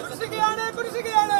കുടിശ്ശികയാണ് കുടിശ്ശികയാണ്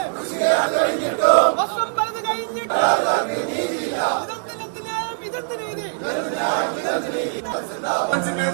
വർഷം പലത് കഴിഞ്ഞിട്ടും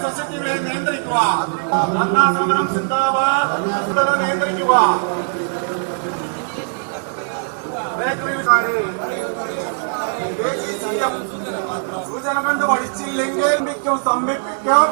സൊസൈറ്റികളെ നിയന്ത്രിക്കുക. അണ്ണാ സമരം സിന്ദാബാദ് നിയന്ത്രിക്കുക സൂചന കണ്ട് പഠിച്ചില്ലെങ്കിൽ മിക്കും സംരംഭിക്കാം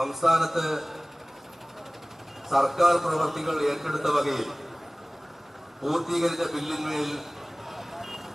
സംസ്ഥാനത്ത് സർക്കാർ പ്രവർത്തികൾ ഏറ്റെടുത്ത വകയിൽ പൂർത്തീകരിച്ച ബില്ലിന്മേൽ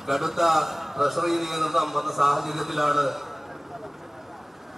കടുത്ത ട്രഷറി നിയന്ത്രണം വന്ന സാഹചര്യത്തിലാണ്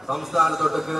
സംസ്ഥാനത്തൊട്ടുക്ക്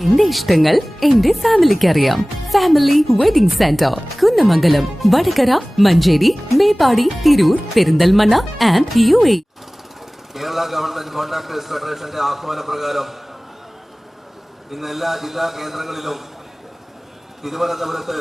എന്റെ ഇഷ്ടങ്ങൾ എന്റെ ഫാമിലിക്ക് അറിയാം family wedding centre Kunnamangalam Vadakara Manjeri Meppadi Tirur Perinthalmanna and U A Kerala government contractors ഫെഡറേഷന്റെ ആഹ്വാനപ്രകാരം ഇന്ന് എല്ലാ ജില്ലാ കേന്ദ്രങ്ങളിലും തിരുവനന്തപുരത്ത്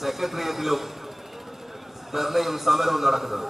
സെക്രട്ടേറിയറ്റിലും ധർണയും സമരവും നടക്കുന്നത്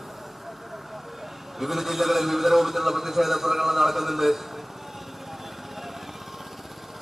വിവിധ ജില്ലകളിൽ വിവിധ രൂപത്തിലുള്ള പ്രതിഷേധ പ്രകടനം നടക്കുന്നുണ്ട്.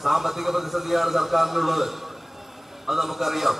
സാമ്പത്തിക പ്രതിസന്ധിയാണ് സർക്കാരിനുള്ളത്. അത് നമുക്കറിയാം.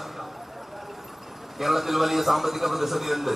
കേരളത്തിൽ വലിയ സാമ്പത്തിക പ്രതിസന്ധിയുണ്ട്.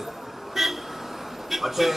പക്ഷേ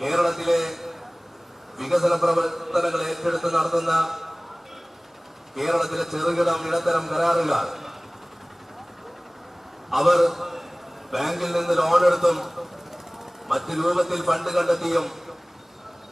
കേരളത്തിലെ വികസന പ്രവർത്തനങ്ങൾ ഏറ്റെടുത്ത് നടത്തുന്ന കേരളത്തിലെ ചെറുകിട ഇടത്തരം കരാറുകാർ. അവർ ബാങ്കിൽ നിന്ന് ലോൺ എടുത്തും മറ്റു രൂപത്തിൽ ഫണ്ട് കണ്ടെത്തിയും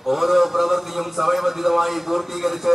ഓരോ പ്രവൃത്തിയും സമയബന്ധിതമായി പൂർത്തീകരിച്ച്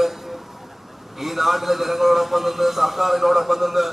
ഈ നാട്ടിലെ ജനങ്ങളോടൊപ്പം നിന്ന് സർക്കാരിനോടൊപ്പം നിന്ന്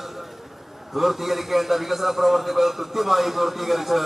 പൂർത്തീകരിക്കേണ്ട വികസന പ്രവർത്തികൾ കൃത്യമായി പൂർത്തീകരിച്ച്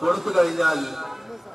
കൊടുത്തു കഴിഞ്ഞാൽ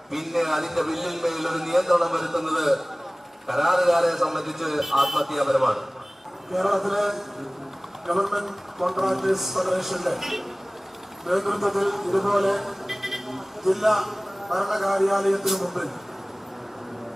പിന്നെ അതിന്റെ ബില്ലിന്മേൽ ഒരു നിയന്ത്രണം വരുത്തുന്നത് കരാറുകാരെ സംബന്ധിച്ച് ആത്മഹത്യാപരമാണ്. കേരളത്തിലെ ഗവൺമെന്റ് കോൺട്രാക്ടേഴ്സ് ഫെഡറേഷന്റെ നേതൃത്വത്തിൽ ഇതുപോലെ ജില്ലാ ഭരണകാര്യാലയത്തിന് മുമ്പിൽ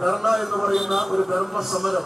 ധർണ എന്ന് പറയുന്ന ഒരു ധർമ്മ സമരം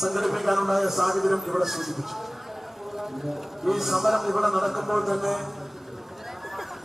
സംഘടിപ്പിക്കാനുണ്ടായ സാഹചര്യം ഇവിടെ സൂചിപ്പിച്ചു. ഈ സമരം ഇവിടെ നടക്കുമ്പോൾ തന്നെ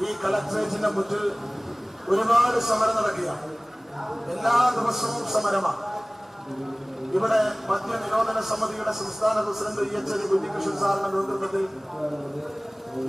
ഈ കളക്ട്രേറ്റിന്റെ മുന്നിൽ ഒരുപാട് സമരം നടക്കുകയാണ്. എല്ലാ ദിവസവും സമരമാണ്. ഇവിടെ മദ്യനിരോധന സമിതിയുടെ സംസ്ഥാന പ്രസിഡന്റ് ഇ എച്ച് ഉണ്ണികൃഷ്ണൻ സാറിന്റെ നേതൃത്വത്തിൽ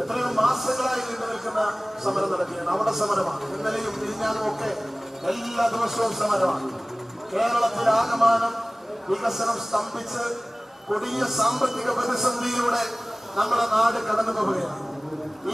എത്രയോ മാസങ്ങളായി നീണ്ടു നിൽക്കുന്ന സമരം നടക്കുകയാണ്. അവിടെ സമരമാണ്. ഇന്നലെയും തിരിഞ്ഞാലും ഒക്കെ എല്ലാ ദിവസവും സമരമാണ്. കേരളത്തിൽ ആകമാനം വികസനം സ്തംഭിച്ച് കൊടിയ സാമ്പത്തിക പ്രതിസന്ധിയിലൂടെ നമ്മുടെ നാട് കടന്നു പോവുകയാണ്.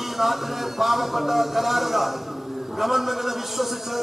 ഈ നാട്ടിലെ പാവപ്പെട്ട കരാറുകാർ ഗവൺമെന്റിനെ വിശ്വസിച്ച്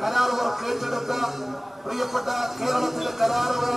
വർക്ക് ഏറ്റെടുത്ത പ്രിയപ്പെട്ട കേരളത്തിലെ കരാറുകൾ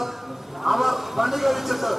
അവർ പണി കഴിച്ചിട്ട്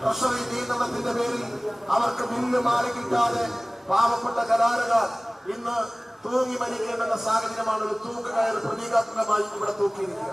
ട്രഷറി നിയന്ത്രണത്തിന്റെ പേരിൽ അവർക്ക് മുന്ന് മാറി കിട്ടാതെ പാവപ്പെട്ട കരാറുകാർ ഇന്ന് തൂങ്ങി മരിക്കേണ്ടുന്ന സാഹചര്യമാണ് ഒരു തൂക്കുകയർ പ്രതീകാത്മകമായി ഇവിടെ തൂക്കിയിരിക്കുക.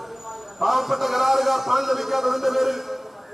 പാവപ്പെട്ട കരാറുകാർ പണം ലഭിക്കാത്തതിന്റെ പേരിൽ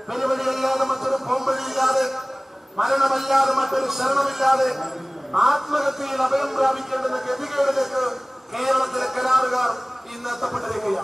പെരുവഴിയല്ലാതെ മറ്റൊരു പോംവഴിയില്ലാതെ മരണമല്ലാതെ മറ്റൊരു ശരണമില്ലാതെ ആത്മഹത്യയിൽ അഭയം പ്രാപിക്കേണ്ടുന്ന ഗതികേടിലേക്ക് കേരളത്തിലെ കരാറുകാർ ഇന്ന്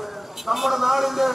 നമ്മുടെ നാടിന്റെ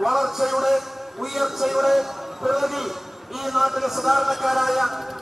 വളർച്ചയുടെ ഉയർച്ചയുടെ പിറകിൽ ഈ നാട്ടിലെ സാധാരണക്കാരായ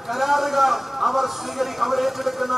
കരാറുകാർ അവർ സ്വീകരി അവർ ഏറ്റെടുക്കുന്ന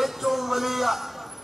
ഏറ്റവും വലിയ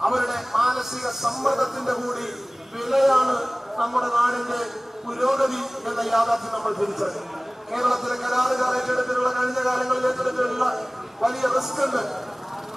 അവരുടെ മാനസിക സമ്മർദ്ദത്തിന്റെ കൂടി വിലയാണ് നമ്മുടെ നാടിന്റെ പുരോഗതി എന്ന യാഥാർത്ഥ്യം നമ്മൾ തിരിച്ചറിയും കേരളത്തിലെ കരാറുകാർ ഏറ്റെടുത്തിട്ടുള്ള കഴിഞ്ഞ കാലങ്ങളിൽ ഏറ്റെടുത്തിട്ടുള്ള വലിയ റിസ്ക് ഉണ്ട്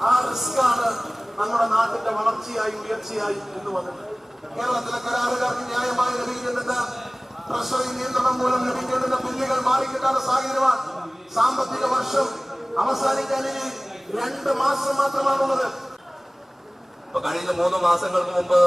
ആ റിസ്ക് ആണ് നമ്മുടെ നാട്ടിന്റെ വളർച്ചയായി ഉയർച്ചയായി എന്ന് വന്നത്. കേരളത്തിലെ കരാറുകാർക്ക് ന്യായമായി ലഭിക്കേണ്ടുന്ന ട്രഷറി നിയന്ത്രണം മൂലം ലഭിക്കേണ്ടുന്ന ബില്ലുകൾ മാറിക്കിട്ടാത്ത സാഹചര്യമാണ് സാമ്പത്തിക വർഷം അവസാനിക്കാൻ ഇനി രണ്ട് മാസം മാത്രമാണുള്ളത്. ഇപ്പൊ കഴിഞ്ഞ മൂന്ന് മാസങ്ങൾക്ക് മുമ്പ്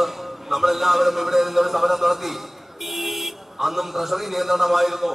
നമ്മളെല്ലാവരും ഇവിടെ നിന്നൊരു സമരം നടത്തി. അന്നും ട്രഷറി നിയന്ത്രണമായിരുന്നു.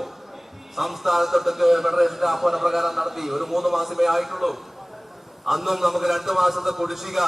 സംസ്ഥാനത്തൊട്ടൊക്കെ ഫെഡറേഷന്റെ ആഹ്വാന പ്രകാരം നടത്തി. ഒരു മൂന്ന് മാസമേ ആയിട്ടുള്ളൂ. അന്നും നമുക്ക് രണ്ടു മാസത്തെ കുടിശ്ശിക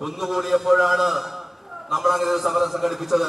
കുന്നുകൂടിയപ്പോഴാണ് നമ്മൾ അങ്ങനെ ഒരു സമരം സംഘടിപ്പിച്ചത്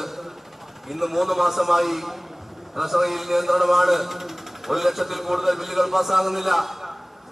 ഇന്ന് മൂന്ന് മാസമായി ട്രഷറിയിൽ നിയന്ത്രണമാണ്. ഒരു ലക്ഷത്തിൽ കൂടുതൽ ബില്ലുകൾ പാസ്സാകുന്നില്ല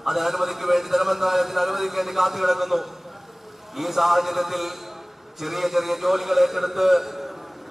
അത് അനുമതിക്ക് വേണ്ടി ധനമന്ത്രാലയത്തിന് അനുമതിക്ക് വേണ്ടി കാത്തു കിടക്കുന്നു ഈ സാഹചര്യത്തിൽ ചെറിയ ചെറിയ ജോലികൾ ഏറ്റെടുത്ത്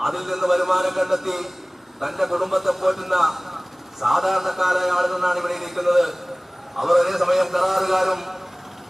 അതിൽ നിന്ന് വരുമാനം കണ്ടെത്തി തന്റെ കുടുംബത്തെ പോറ്റുന്ന സാധാരണക്കാരായ ആളുകളാണ് ഇവിടെ ഇരിക്കുന്നത്. അവർ ഒരേ സമയം കരാറുകാരും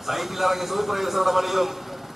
സൈറ്റിലിറങ്ങി സൂപ്പർവൈസറുടെ പണിയും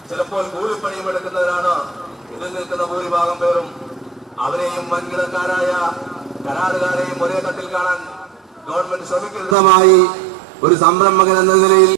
ചിലപ്പോൾ കൂലിപ്പണിയും എടുക്കുന്നവരാണ്. ഇതിൽ നിൽക്കുന്ന ഭൂരിഭാഗം പേരും അവരെയും വൻകിടക്കാരായ കരാറുകാരെയും ഒരേ തട്ടിൽ കാണാൻ ഗവൺമെന്റ് ശ്രമിക്കുന്നതുമായി ഒരു സംരംഭകൻ എന്ന നിലയിൽ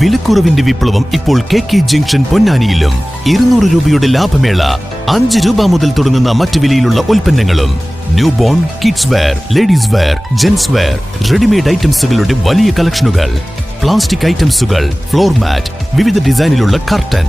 വിലക്കുറവിന്റെ വിപ്ലവം ഇപ്പോൾ കെ കെ ജംഗ്ഷൻ പൊന്നാനിയിലും ഇരുന്നൂറ് രൂപയുടെ ലാഭമേള അഞ്ച് രൂപ മുതൽ തുടങ്ങുന്ന മറ്റു വിലയിലുള്ള ഉൽപ്പന്നങ്ങളും newborn kids wear ladies wear gents wear readymade ഐറ്റംസുകളുടെ വലിയ കളക്ഷനുകൾ പ്ലാസ്റ്റിക് ഐറ്റംസുകൾ ഫ്ലോർ മാറ്റ് വിവിധ ഡിസൈനിലുള്ള curtain